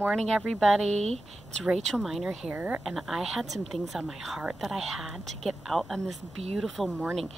Morning, everybody. It's Rachel Miner here, and I had some things on my heart that I had to get out on this beautiful morning.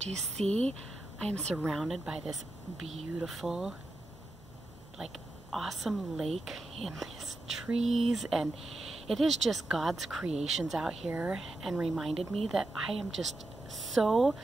Do you see? I am surrounded by this beautiful, like, awesome lake and these trees, and it is just God's creations out here, and reminded me that I am just so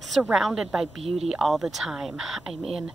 surrounded by beauty all the time. I'm in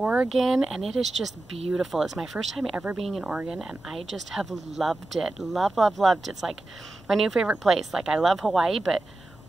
Oregon and it is just beautiful. It's my first time ever being in Oregon and I just have loved it. Love, love, loved. It's like my new favorite place. Like I love Hawaii, but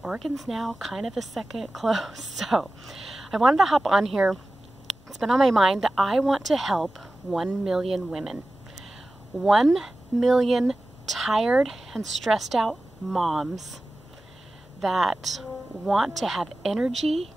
Oregon's now kind of a second close. So I wanted to hop on here. It's been on my mind that I want to help 1 million women. 1 million tired and stressed out moms that want to have energy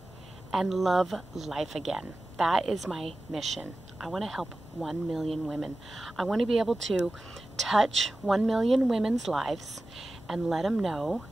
and love life again. That is my mission. I want to help 1 million women. I want to be able to touch 1 million women's lives and let them know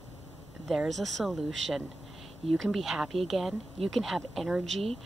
there's a solution. You can be happy again. You can have energy.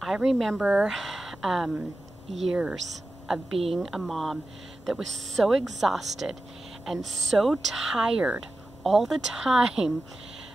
I remember um, years of being a mom that was so exhausted and so tired all the time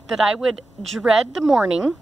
that I would dread the morning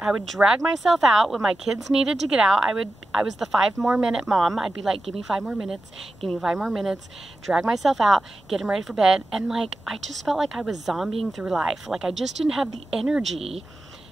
I would drag myself out when my kids needed to get out. I would I was the 5 more minute mom. I'd be like, "Give me 5 more minutes. Give me 5 more minutes." Drag myself out, get them ready for bed, and like I just felt like I was zombieing through life. Like I just didn't have the energy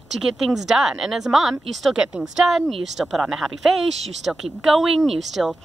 to get things done. And as a mom, you still get things done. You still put on the happy face. You still keep going. You still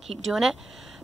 keep doing it.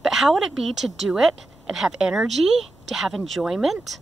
But how would it be to do it and have energy, to have enjoyment?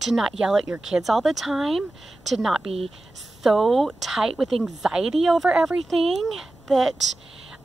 To not yell at your kids all the time, to not be so tight with anxiety over everything that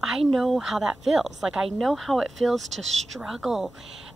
I know how that feels. Like, I know how it feels to struggle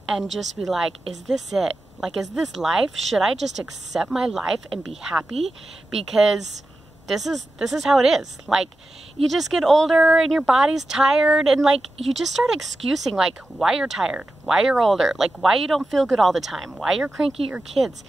and just be like, is this it? Like, is this life? Should I just accept my life and be happy? Because this is this is how it is. Like you just get older and your body's tired and like you just start excusing like why you're tired why you're older like why you don't feel good all the time why you're cranky at your kids.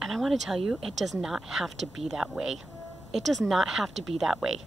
And i want to tell you it does not have to be that way. It does not have to be that way.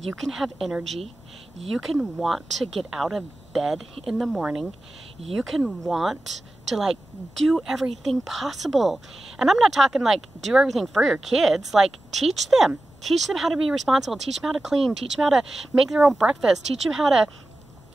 You can have energy. You can want to get out of bed in the morning. You can want to like do everything possible. And i'm not talking like do everything for your kids. Like teach them Teach them how to be responsible. Teach them how to clean. Teach them how to make their own breakfast. Teach them how to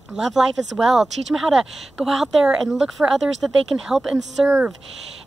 love life as well. Teach them how to go out there and look for others that they can help and serve.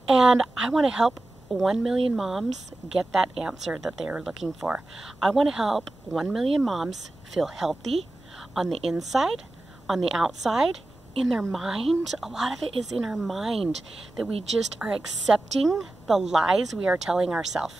And I want to help 1 million moms get that answer that they are looking for. I want to help 1 million moms feel healthy on the inside, on the outside, in their mind. A lot of it is in our mind that we just are accepting the lies we are telling ourselves.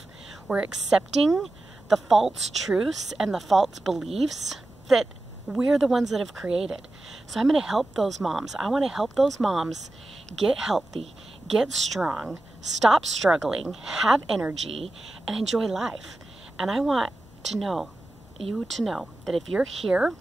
We're accepting the false truths and the false beliefs that we're the ones that have created. So I'm going to help those moms. I want to help those moms get healthy, get strong, stop struggling, have energy, and enjoy life. And I want to know, you to know, that if you're here,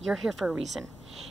you're here for a reason.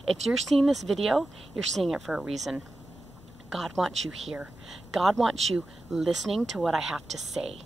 If you're seeing this video, you're seeing it for a reason. God wants you here. God wants you listening to what I have to say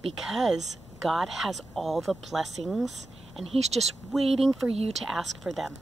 because God has all the blessings and He's just waiting for you to ask for them.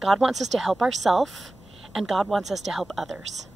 God wants us to help ourselves and God wants us to help others.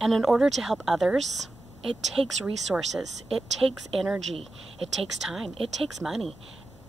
And in order to help others, it takes resources, it takes energy, it takes time, it takes money.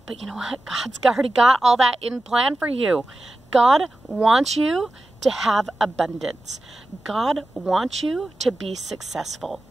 But you know what? God's already got all that in plan for you. God wants you to have abundance. God wants you to be successful.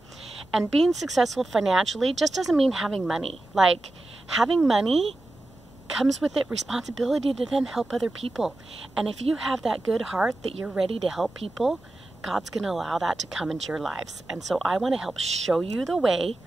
And being successful financially just doesn't mean having money. Like, having money comes with it responsibility to then help other people. And if you have that good heart that you're ready to help people, God's going to allow that to come into your lives. And so I want to help show you the way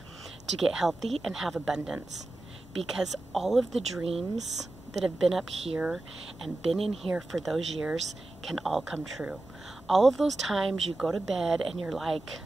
to get healthy and have abundance because all of the dreams that have been up here and been in here for those years can all come true. All of those times you go to bed and you're like,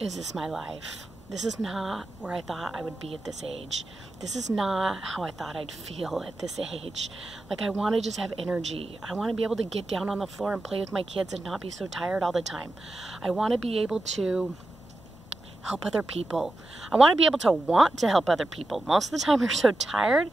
is this my life? This is not where I thought I would be at this age. This is not how I thought I'd feel at this age. Like, I want to just have energy. I want to be able to get down on the floor and play with my kids and not be so tired all the time. I want to be able to help other people. I want to be able to want to help other people. Most of the time you're so tired,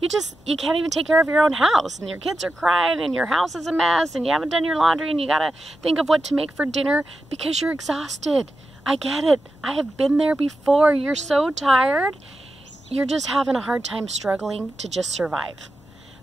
you just you can't even take care of your own house and your kids are crying and your house is a mess and you haven't done your laundry and you got to think of what to make for dinner because you're exhausted. I get it. I have been there before. You're so tired. You're just having a hard time struggling to just survive.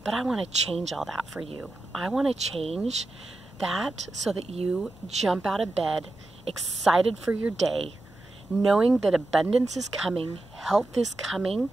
But I want to change all that for you. I want to change that so that you jump out of bed excited for your day, knowing that abundance is coming, health is coming,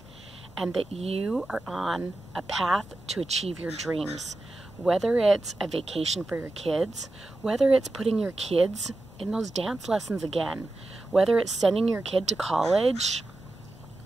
and that you are on a path to achieve your dreams. Whether it's a vacation for your kids, whether it's putting your kids in those dance lessons again, whether it's sending your kid to college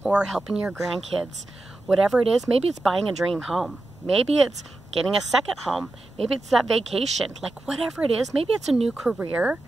or helping your grandkids, whatever it is, maybe it's buying a dream home. Maybe it's getting a second home. Maybe it's that vacation. Like whatever it is, maybe it's a new career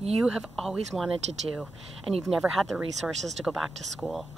you have always wanted to do and you've never had the resources to go back to school.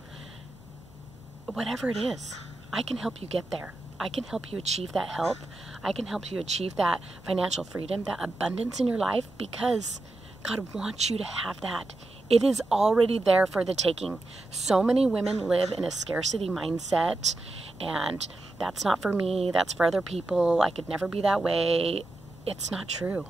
Whatever it is, I can help you get there. I can help you achieve that health. I can help you achieve that financial freedom, that abundance in your life because God wants you to have that. It is already there for the taking. So many women live in a scarcity mindset, and that's not for me, that's for other people. I could never be that way. It's not true.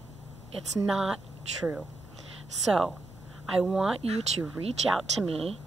It's not true. So, I want you to reach out to me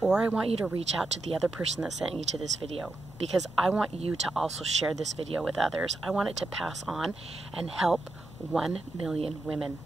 or I want you to reach out to the other person that sent you to this video because I want you to also share this video with others. I want it to pass on and help 1 million women.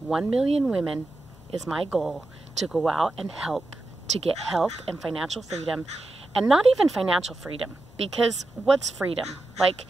1 million women is my goal to go out and help to get health and financial freedom and not even financial freedom because what's freedom? Like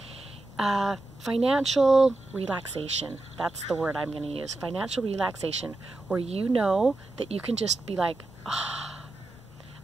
uh, financial relaxation. That's the word I'm going to use. Financial relaxation, where you know that you can just be like, oh,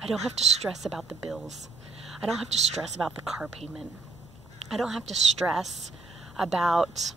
I don't have to stress about the bills. I don't have to stress about the car payment. I don't have to stress about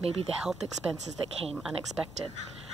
maybe the health expenses that came unexpected.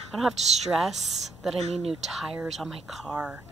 I don't have to stress that I need new tires on my car.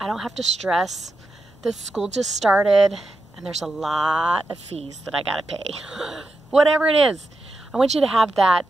I don't have to stress that school just started and there's a lot of fees that I got to pay. Whatever it is, I want you to have that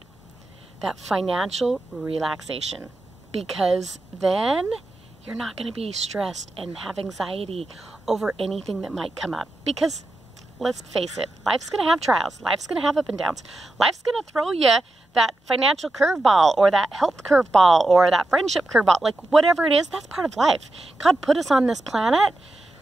that financial relaxation because then you're not going to be stressed and have anxiety over anything that might come up because let's face it, life's going to have trials. Life's going to have up and downs. Life's going to throw you that financial curveball or that health curveball or that friendship curveball. Like whatever it is, that's part of life. God put us on this planet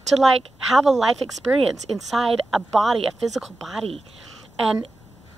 to like have a life experience inside a body, a physical body. And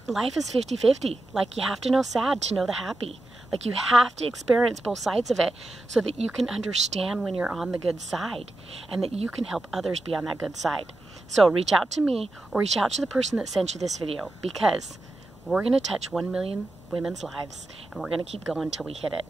life is 50-50. Like you have to know sad to know the happy. Like you have to experience both sides of it so that you can understand when you're on the good side and that you can help others be on that good side. So reach out to me or reach out to the person that sent you this video because we're going to touch 1 million women's lives and we're going to keep going until we hit it.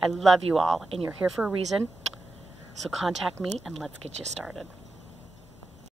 I love you all and you're here for a reason. So contact me and let's get you started.